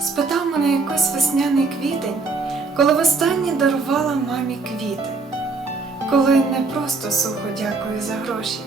Спитав мене якось весняний квітень, коли востаннє дарувала мамі квіти, коли не просто сухо дякую за гроші,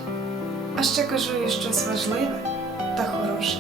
а ще кажу їй щось важливе та хороше.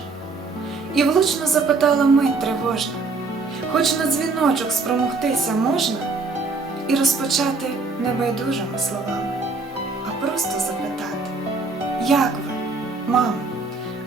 І влучно запитала мить тривожна, хоч на дзвіночок спромогтися можна і розпочати не байдужими словами, а просто запитати, як ви, мамо?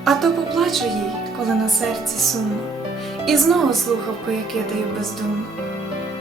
А то поплачу їй, коли на серці сумно, і знову слухавку я кидаю бездумно.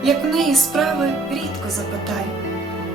Як в неї справи рідко запитаю,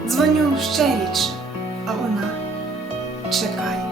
дзвоню ще рідше, а вона чекає.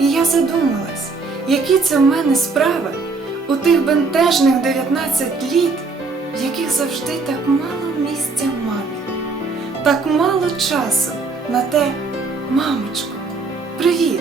І я задумалась, які це в мене справи у тих бентежних 19 літ, в яких завжди так мало місця мамі, так мало часу на те, мамочко, привіт!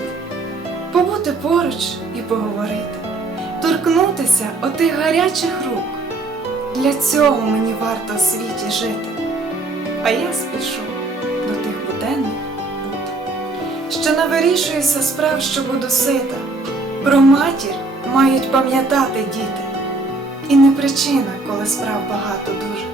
Побути поруч і поговорити, торкнутися отих гарячих рук. Для цього мені варто в світі жити, а я спішу до тих буденних бут. Ще навирішуюся справ, що буду сита. Про матір мають пам'ятати діти. І не причина, коли справ багато дуже.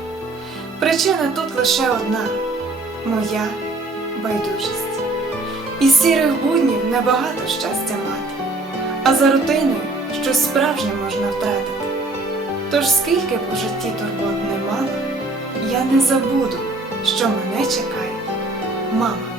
Причина тут лише одна моя байдужість. Із сірих буднів небагато щастя мати, а за рутиною щось справжнє можна втратити. Тож скільки б у житті турбот не мало, я не забуду, що мене чекає мама.